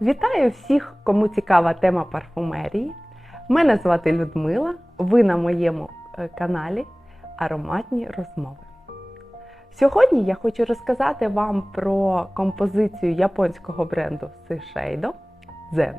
Вітаю всіх, кому цікава тема парфумерії. Мене звати Людмила. Ви на моєму е, каналі Ароматні розмови. Сьогодні я хочу розказати вам про композицію японського бренду Shiseido Zen.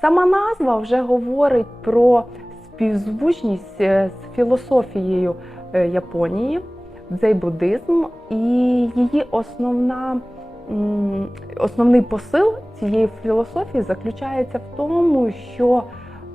Сама назва вже говорить про співзвучність е, з філософією е, Японії, дзей-буддизм, і її основна основний посил цієї філософії заключається в тому, що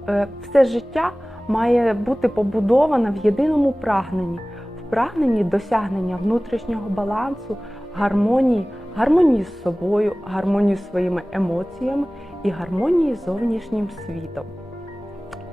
е, все життя має бути побудоване в єдиному прагненні, в прагненні досягнення внутрішнього балансу, гармонії, гармонії з собою, гармонії з своїми емоціями і гармонії з зовнішнім світом.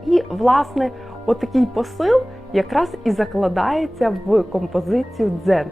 І, власне, отакий посил якраз і закладається в композицію дзен,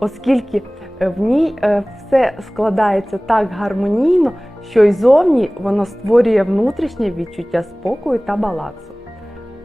оскільки е, в ній е, все складається так гармонійно, що й зовні воно створює внутрішнє відчуття спокою та балансу.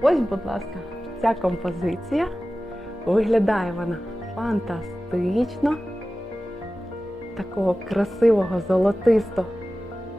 Ось, будь ласка, ця композиція. Виглядає вона фантастично, такого красивого, золотисто,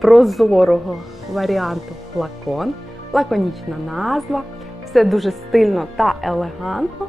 прозорого варіанту флакон, лаконічна назва, все дуже стильно та елегантно.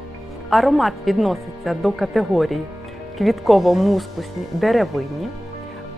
Аромат відноситься до категорії квітково-мускусні деревинні.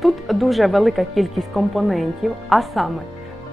Тут дуже велика кількість компонентів, а саме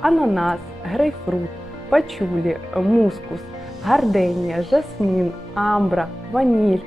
ананас, грейпфрут, пачулі, мускус, гарденія, жасмін, амбра, ваніль.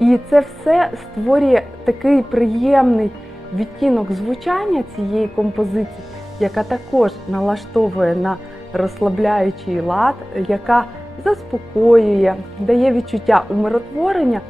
І це все створює такий приємний відтінок звучання цієї композиції, яка також налаштовує на розслабляючий лад, яка заспокоює, дає відчуття умиротворення.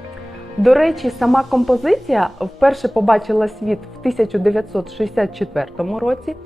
До речі, сама композиція вперше побачила світ в 1964 році.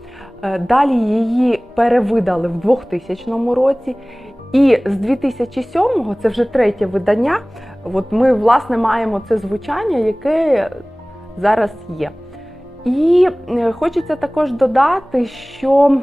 Е, Далі її перевидали в 2000 році. І з 2007-го, це вже третє видання, от ми власне маємо це звучання, яке зараз є. І е, хочеться також додати, що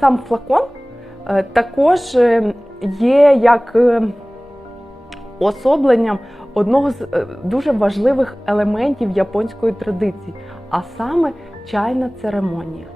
сам флакон е, також є як е, особленням одного з е, дуже важливих елементів японської традиції, а саме чайна церемонія.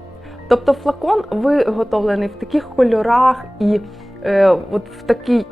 Тобто флакон виготовлений в таких кольорах і е, от в такій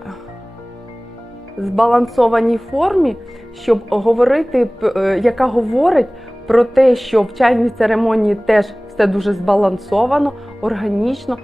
збалансованій формі, щоб говорити, е, яка говорить про те, що в чайній церемонії теж все дуже збалансовано, органічно.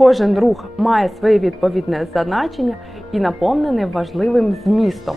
Кожен рух має своє відповідне значення і наповнений важливим змістом.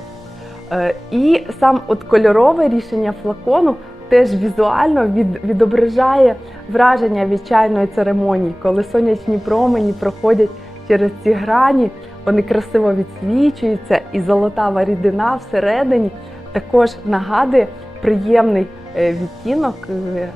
Е, І сам от кольорове рішення флакону теж візуально від, відображає враження від чайної церемонії, коли сонячні промені проходять через ці грані, вони красиво відсвічуються, і золотава рідина всередині також нагадує приємний е, відтінок е,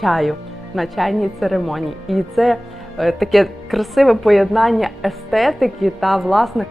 чаю на чайній церемонії. І це таке красиве поєднання естетики та власне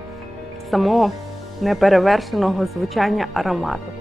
самого неперевершеного звучання аромату.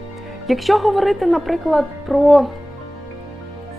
Якщо говорити, наприклад, про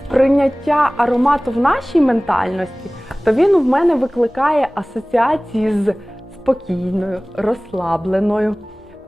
сприйняття аромату в нашій ментальності, то він в мене викликає асоціації з спокійною, розслабленою,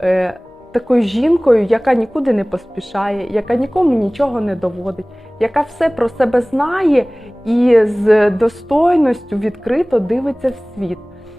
е, такою жінкою, яка нікуди не поспішає, яка нікому нічого не доводить, яка все про себе знає і з достойністю відкрито дивиться в світ.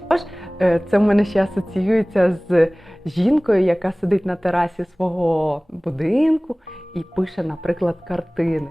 Тож, е, це в мене ще асоціюється з жінкою, яка сидить на терасі свого будинку і пише, наприклад, картини.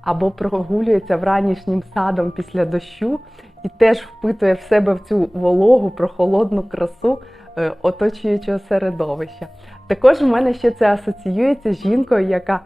Або прогулюється вранішнім садом після дощу і теж впитує в себе в цю вологу, прохолодну красу оточуючого середовища. Також в мене ще це асоціюється з жінкою, яка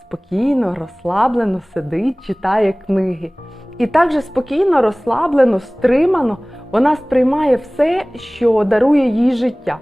спокійно, розслаблено сидить, читає книги. І також спокійно, розслаблено, стримано вона сприймає все, що дарує їй життя.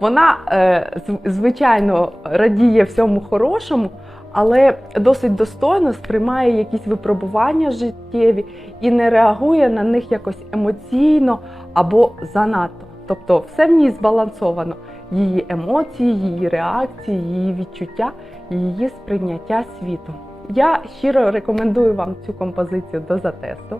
Вона, е, звичайно, радіє всьому хорошому, але досить достойно сприймає якісь випробування життєві і не реагує на них якось емоційно або занадто. Тобто все в ній збалансовано. Її емоції, її реакції, її відчуття, її сприйняття світу. Я щиро рекомендую вам цю композицію до затесту.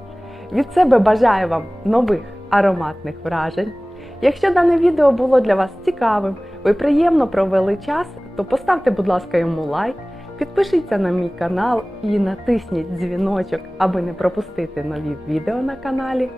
Від себе бажаю вам нових ароматних вражень. Якщо дане відео було для вас цікавим, ви приємно провели час, то поставте, будь ласка, йому лайк, Підпишіться на мій канал і натисніть дзвіночок, аби не пропустити нові відео на каналі.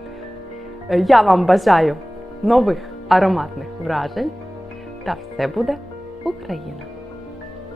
Я вам бажаю нових ароматних вражень та все буде Україна!